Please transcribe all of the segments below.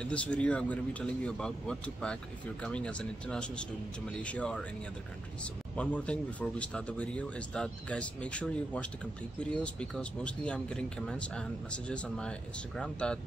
In this video, I'm going to be telling you about what to pack if you're coming as an international student to Malaysia or any other country. So one more thing before we start the video is that guys, make sure you watch the complete videos because mostly I'm getting comments and messages on my Instagram that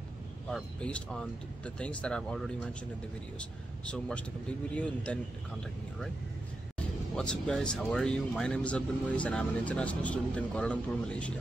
are based on the things that I've already mentioned in the videos. So watch the complete video and then contact me, alright? What's up guys, how are you? My name is Abdul Muiz and I'm an international student in Kuala Lumpur, Malaysia.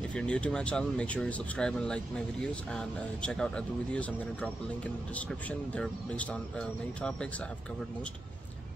If you're new to my channel, make sure you subscribe and like my videos and uh, check out other videos. I'm going to drop a link in the description. They're based on uh, many topics. I've covered most,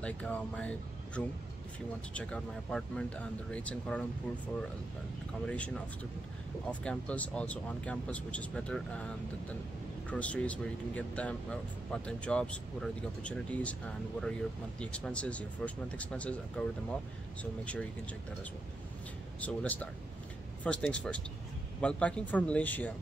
like uh, my room. If you want to check out my apartment and the rates in Kuala Lumpur for uh, accommodation of student off campus, also on campus, which is better, and then groceries where you can get them, uh, part-time jobs, what are the opportunities, and what are your monthly expenses, your first month expenses. I've covered them all, so make sure you can check that as well. So let's start. First things first, while packing for Malaysia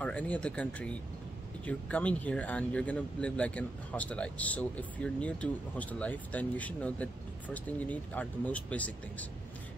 or any other country, you're coming here and you're gonna live like an hostelite. So if you're new to hostel life, then you should know that first thing you need are the most basic things,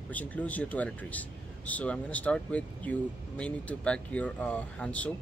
which includes your toiletries. So I'm gonna start with you may need to pack your uh, hand soap,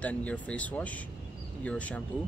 then your face wash, your shampoo,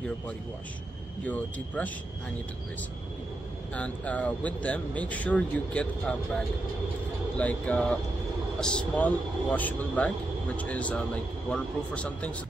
your body wash, your toothbrush, and your toothpaste. And uh, with them, make sure you get a bag like uh, a small washable bag which is uh, like waterproof or something. So,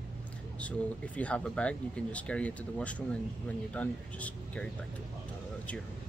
so, if you have a bag you can just carry it to the washroom and when you're done you just carry it back to, uh, to your room.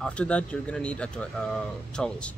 After that you're gonna need a to uh, towels.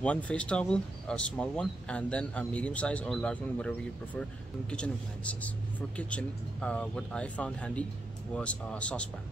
One face towel a small one and then a medium size or large one whatever you prefer. Kitchen appliances. For kitchen uh, what I found handy was a saucepan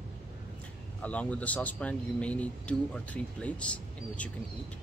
along with the saucepan you may need two or three plates in which you can eat.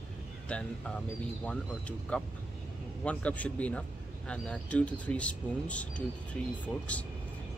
Then uh, maybe one or two cup. One cup should be enough. And uh, two to three spoons two to three forks.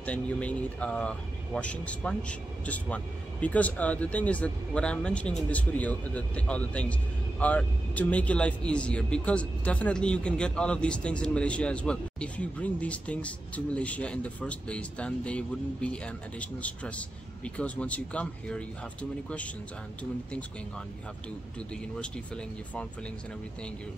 Then you may need a washing sponge just one. Because uh, the thing is that what I'm mentioning in this video the th all the things are to make your life easier. Because definitely you can get all of these things in Malaysia as well. If you bring these things to Malaysia in the first place then they wouldn't be an additional stress because once you come here you have too many questions and too many things going on. You have to do the university filling your form fillings and everything. You're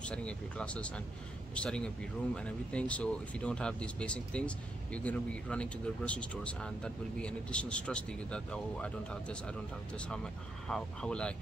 setting up your classes and you're setting up your room and everything. So if you don't have these basic things you're going to be running to the grocery stores and that will be an additional stress to you that oh i don't have this i don't have this. How my, how, how will i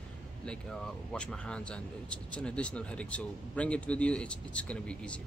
like uh, wash my hands? And it's, it's an additional headache. So bring it with you. It's it's going to be easier.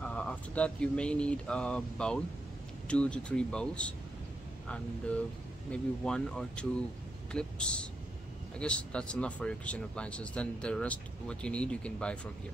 Uh, after that you may need a bowl two to three bowls and uh, maybe one or two clips. I guess that's enough for your kitchen appliances. Then the rest what you need you can buy from here.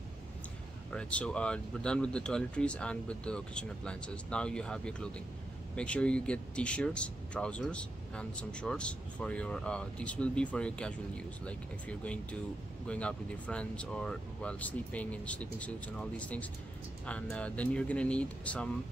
Alright so uh, we're done with the toiletries and with the kitchen appliances. Now you have your clothing. Make sure you get t-shirts trousers and some shorts for your uh, these will be for your casual use. Like if you're going to going out with your friends or while sleeping in sleeping suits and all these things. And uh, then you're gonna need some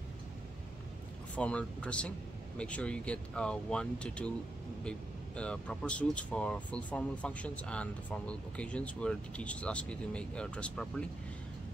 formal dressing make sure you get uh, one to two uh, proper suits for full formal functions and formal occasions where the teachers ask you to make uh, dress properly.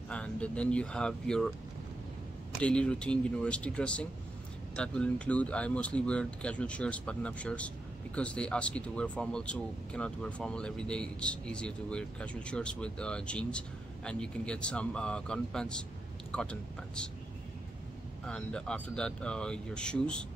And then you have your daily routine university dressing. That will include I mostly wear casual shirts button-up shirts because they ask you to wear formal so cannot wear formal every day. It's easier to wear casual shirts with uh, jeans and you can get some uh, cotton pants cotton pants. And after that uh, your shoes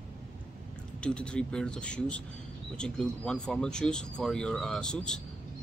two to three pairs of shoes which include one formal shoes for your uh, suits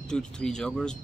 two to three joggers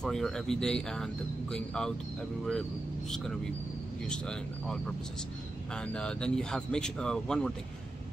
for your everyday and going out everywhere it's gonna be used in all purposes. And uh, then you have make sure uh, one more thing.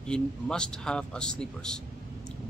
You must have a slippers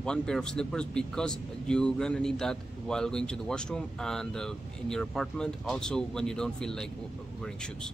one pair of slippers because you're gonna need that while going to the washroom and uh, in your apartment also when you don't feel like wearing shoes.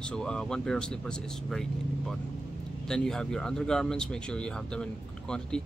So uh, one pair of slippers is very important then you have your undergarments make sure you have them in good quantity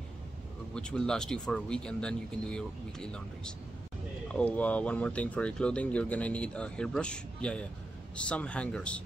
which will last you for a week and then you can do your weekly laundries. Oh uh, one more thing for your clothing. You're gonna need a hairbrush. Yeah yeah. Some hangers.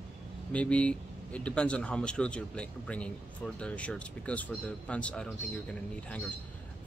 Maybe it depends on how much clothes you're bringing for the shirts because for the pants I don't think you're gonna need hangers.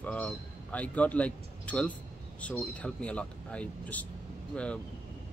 Uh, I got like 12 so it helped me a lot. I just uh,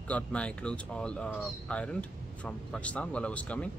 got my clothes all uh, ironed from Pakistan while I was coming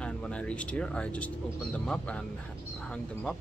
and when I reached here I just opened them up and hung them up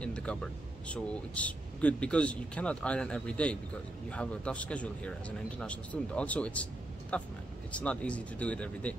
in the cupboard. So it's good because you cannot iron every day because you have a tough schedule here as an international student. Also it's tough man. It's not easy to do it every day.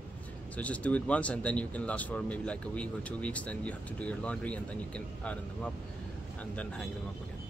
So just do it once and then you can last for maybe like a week or two weeks. Then you have to do your laundry and then you can iron them up and then hang them up again.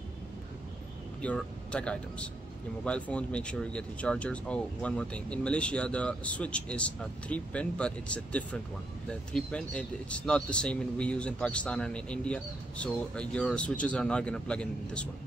Your tech items your mobile phones make sure you get your chargers. Oh one more thing. In malaysia the switch is a three pin but it's a different one. The three pin it, it's not the same in we use in pakistan and in india. So uh, your switches are not going to plug in this one.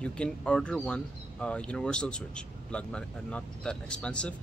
You can order one uh, universal switch plug uh, not that expensive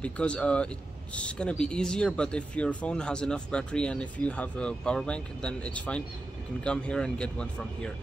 because uh, it's gonna be easier but if your phone has enough battery and if you have a power bank then it's fine. You can come here and get one from here.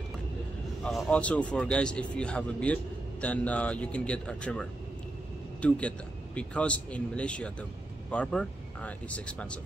Uh, also for guys if you have a beard then uh, you can get a trimmer do get that. Because in Malaysia the barber uh, is expensive.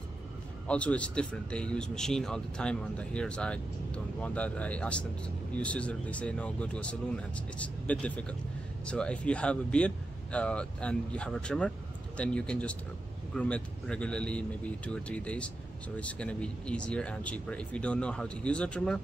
Also it's different. They use machine all the time on the hairs I don't want that. I ask them to use scissors. They say no go to a saloon. And it's a bit difficult. So if you have a beard uh, and you have a trimmer then you can just groom it regularly maybe two or three days. So it's gonna be easier and cheaper. If you don't know how to use a trimmer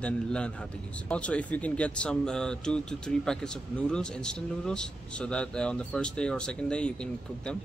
then learn how to use it. Also if you can get some uh, two to three packets of noodles instant noodles so that uh, on the first day or second day you can cook them.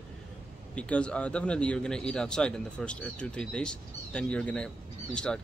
Because uh, definitely you're gonna eat outside in the first uh, two three days then you're gonna be start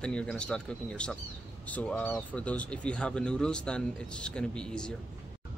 then you're gonna start cooking yourself. So uh, for those if you have a noodles then it's gonna be easier.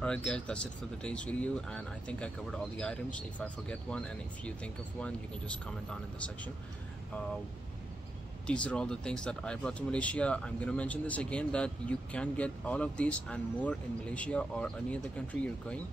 Alright guys that's it for today's video and I think I covered all the items. If I forget one and if you think of one you can just comment down in the section. Uh, these are all the things that I brought to Malaysia. I'm gonna mention this again that you can get all of these and more in Malaysia or any other country you're going.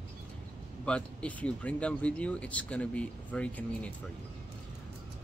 But if you bring them with you it's gonna be very convenient for you.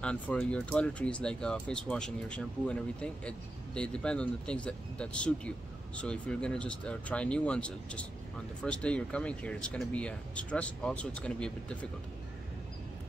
And for your toiletries like uh, face wash and your shampoo and everything it they depend on the things that that suit you. So if you're gonna just uh, try new ones uh, just on the first day you're coming here it's gonna be a stress. Also it's gonna be a bit difficult.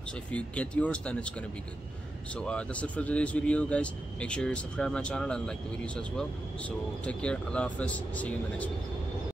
So if you get yours then it's gonna be good so uh, that's it for today's video guys. Make sure you subscribe my channel and like the videos as well. So take care. Allah hafiz. See you in the next video